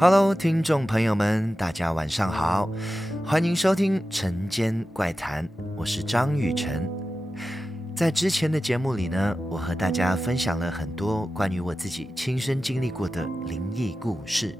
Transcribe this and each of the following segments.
Hello，听众朋友们，大家晚上好，欢迎收听《晨间怪谈》，我是张雨晨。在之前的节目里呢，我和大家分享了很多关于我自己亲身经历过的灵异故事。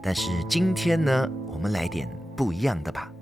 但是今天呢，我们来点不一样的吧。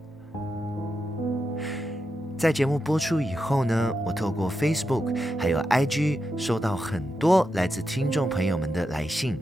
在节目播出以后呢，我透过 Facebook 还有 IG 收到很多来自听众朋友们的来信。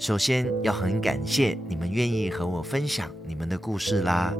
首先要很感谢你们愿意和我分享你们的故事啦，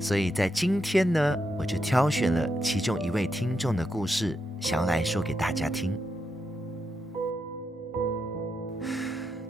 所以在今天呢，我就挑选了其中一位听众的故事，想要来说给大家听。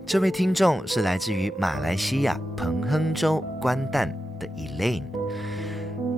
这位听众是来自于马来西亚彭亨州关丹的 Elaine。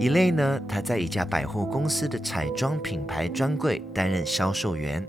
Elaine 呢，她在一家百货公司的彩妆品牌专柜担任销售员。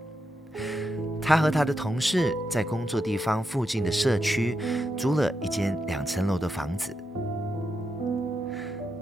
他和他的同事在工作地方附近的社区租了一间两层楼的房子。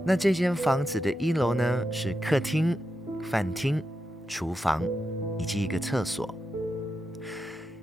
那这间房子的一楼呢，是客厅、饭厅、厨房以及一个厕所。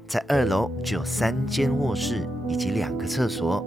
在二楼就有三间卧室以及两个厕所。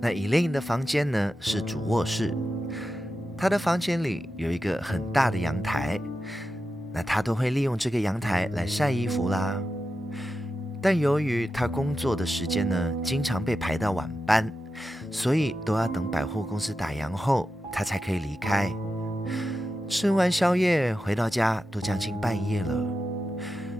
那 Elaine 的房间呢，是主卧室，她的房间里有一个很大的阳台。那他都会利用这个阳台来晒衣服啦，但由于他工作的时间呢，经常被排到晚班，所以都要等百货公司打烊后，他才可以离开。吃完宵夜回到家都将近半夜了，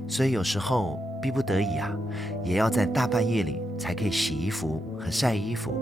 所以有时候逼不得已啊，也要在大半夜里才可以洗衣服和晒衣服。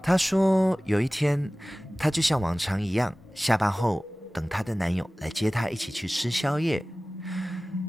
他说有一天，他就像往常一样。下班后，等她的男友来接她一起去吃宵夜。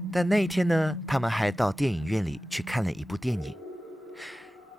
但那一天呢，他们还到电影院里去看了一部电影。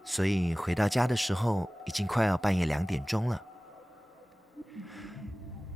所以回到家的时候，已经快要半夜两点钟了。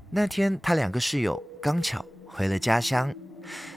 那天，他两个室友刚巧回了家乡，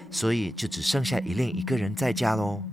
所以就只剩下 Elaine 一个人在家喽。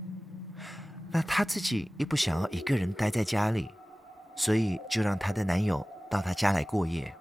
那她自己又不想要一个人待在家里，所以就让她的男友到她家来过夜。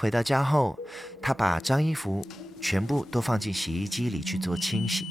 回到家后，她把脏衣服全部都放进洗衣机里去做清洗，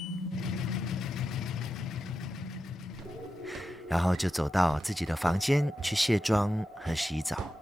然后就走到自己的房间去卸妆和洗澡。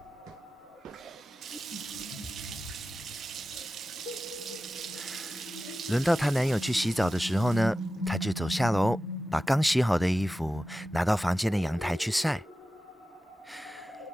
轮到她男友去洗澡的时候呢，她就走下楼，把刚洗好的衣服拿到房间的阳台去晒。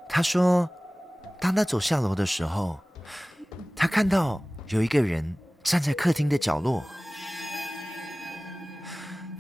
她说，当她走下楼的时候，他看到有一个人站在客厅的角落，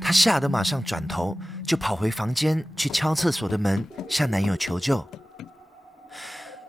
他吓得马上转头就跑回房间去敲厕所的门，向男友求救。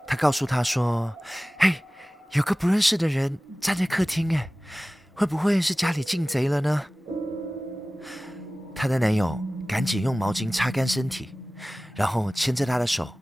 他告诉他说：“嘿，有个不认识的人站在客厅，哎，会不会是家里进贼了呢？”他的男友赶紧用毛巾擦干身体，然后牵着他的手，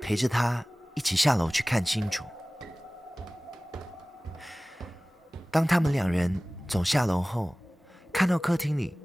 陪着他一起下楼去看清楚。当他们两人走下楼后，看到客厅里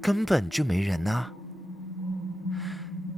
根本就没人啊。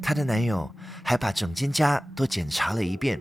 她的男友还把整间家都检查了一遍，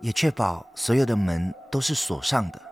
也确保所有的门都是锁上的。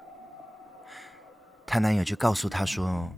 她男友就告诉她说：“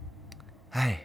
哎，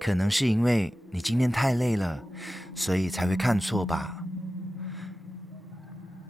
可能是因为你今天太累了，所以才会看错吧。”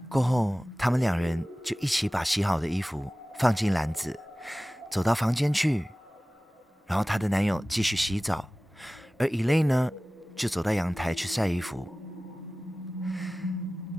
过后，他们两人就一起把洗好的衣服放进篮子。走到房间去，然后她的男友继续洗澡，而 Elaine 呢，就走到阳台去晒衣服。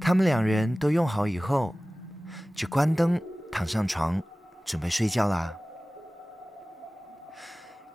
他们两人都用好以后，就关灯，躺上床，准备睡觉啦。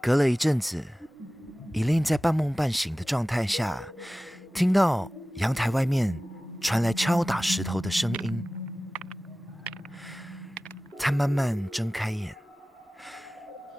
隔了一阵子，Elaine 在半梦半醒的状态下，听到阳台外面传来敲打石头的声音。她慢慢睁开眼。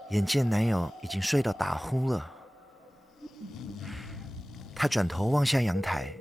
眼见男友已经睡到打呼了，她转头望向阳台，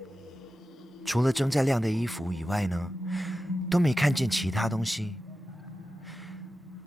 除了正在晾的衣服以外呢，都没看见其他东西。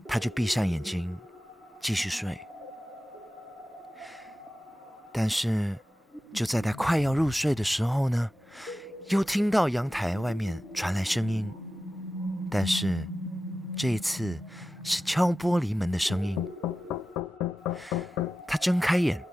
她就闭上眼睛，继续睡。但是就在她快要入睡的时候呢，又听到阳台外面传来声音，但是这一次是敲玻璃门的声音。她睁开眼，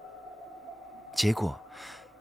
结果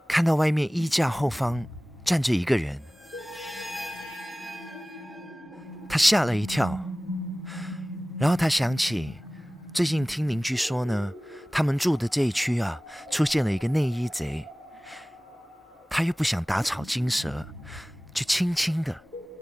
看到外面衣架后方站着一个人，她吓了一跳。然后她想起最近听邻居说呢，他们住的这一区啊，出现了一个内衣贼。她又不想打草惊蛇，就轻轻的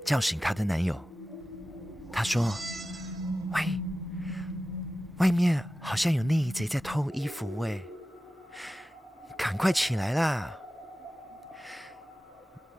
叫醒她的男友。她说：“。”外面好像有内衣贼在偷衣服喂，赶快起来啦！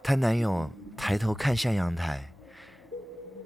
她男友抬头看向阳台，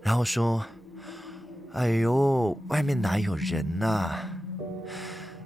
然后说：“哎呦，外面哪有人呐？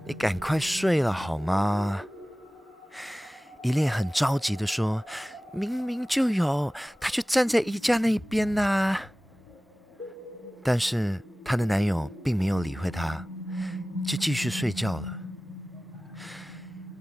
你赶快睡了好吗？”伊莲很着急的说：“明明就有，他就站在衣架那一边呐。”但是她的男友并没有理会她。就继续睡觉了。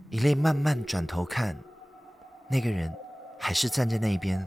伊莲慢慢转头看，那个人还是站在那边，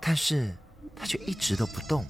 但是他却一直都不动。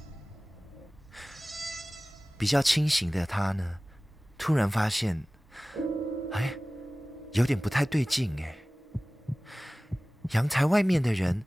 比较清醒的他呢，突然发现，哎，有点不太对劲哎。阳台外面的人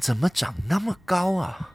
怎么长那么高啊？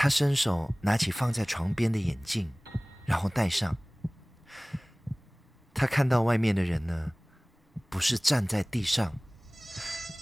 他伸手拿起放在床边的眼镜，然后戴上。他看到外面的人呢，不是站在地上，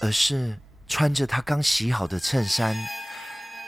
而是穿着他刚洗好的衬衫，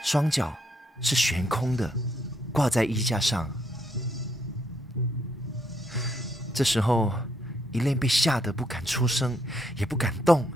双脚是悬空的，挂在衣架上。这时候，伊莲被吓得不敢出声，也不敢动。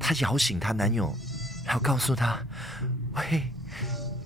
她摇醒她男友，然后告诉他：“喂。”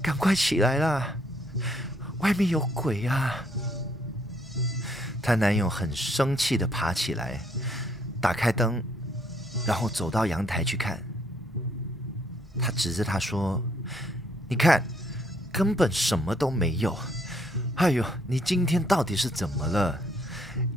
赶快起来啦！外面有鬼啊！她男友很生气的爬起来，打开灯，然后走到阳台去看。他指着她说：“你看，根本什么都没有。哎呦，你今天到底是怎么了？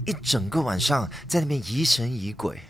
一整个晚上在那边疑神疑鬼。”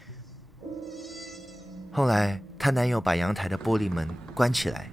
后来，她男友把阳台的玻璃门关起来。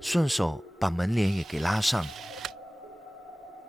顺手把门帘也给拉上，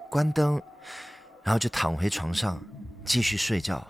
关灯，然后就躺回床上继续睡觉。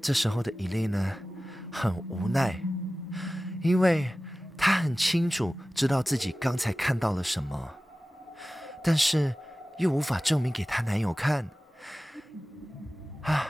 这时候的伊丽呢，很无奈，因为她很清楚知道自己刚才看到了什么，但是又无法证明给她男友看，啊，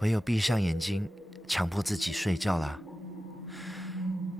唯有闭上眼睛，强迫自己睡觉了。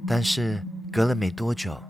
但是。隔了没多久，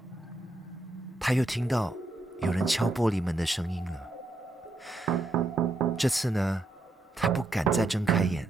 他又听到有人敲玻璃门的声音了。这次呢，他不敢再睁开眼，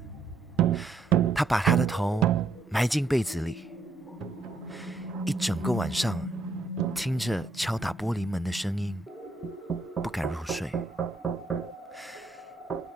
他把他的头埋进被子里，一整个晚上听着敲打玻璃门的声音，不敢入睡，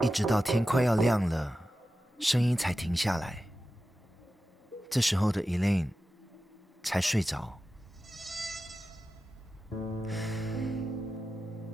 一直到天快要亮了，声音才停下来。这时候的 Elaine 才睡着，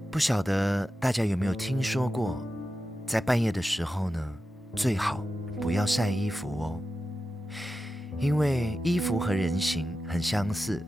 不晓得大家有没有听说过，在半夜的时候呢，最好不要晒衣服哦，因为衣服和人形很相似，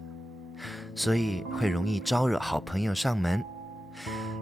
所以会容易招惹好朋友上门，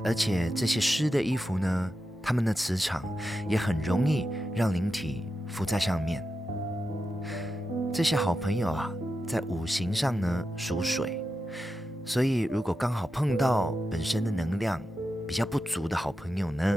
而且这些湿的衣服呢，它们的磁场也很容易让灵体附在上面，这些好朋友啊。在五行上呢属水，所以如果刚好碰到本身的能量比较不足的好朋友呢，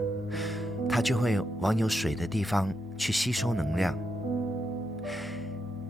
他就会往有水的地方去吸收能量。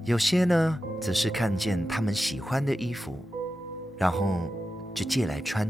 有些呢，则是看见他们喜欢的衣服，然后就借来穿，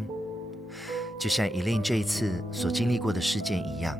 就像伊琳这一次所经历过的事件一样。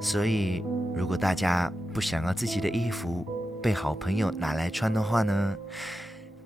所以，如果大家不想要自己的衣服，被好朋友拿来穿的话呢，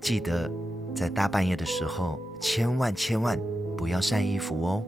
记得在大半夜的时候，千万千万不要晒衣服哦。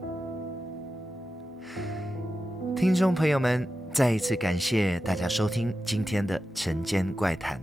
听众朋友们，再一次感谢大家收听今天的晨间怪谈。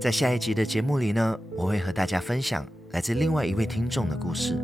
在下一集的节目里呢，我会和大家分享来自另外一位听众的故事。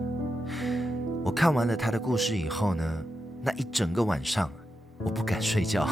我看完了他的故事以后呢，那一整个晚上我不敢睡觉。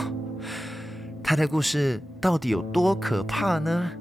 他的故事到底有多可怕呢？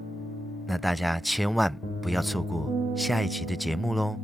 那大家千万不要错过下一集的节目喽！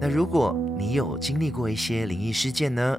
那如果你有经历过一些灵异事件呢？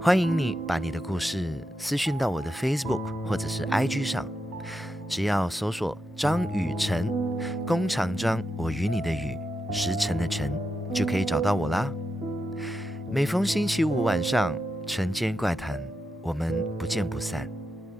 欢迎你把你的故事私讯到我的 Facebook 或者是 IG 上，只要搜索张雨辰，弓长张，我与你的雨，时辰的辰，就可以找到我啦。每逢星期五晚上，晨间怪谈，我们不见不散，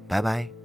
拜拜。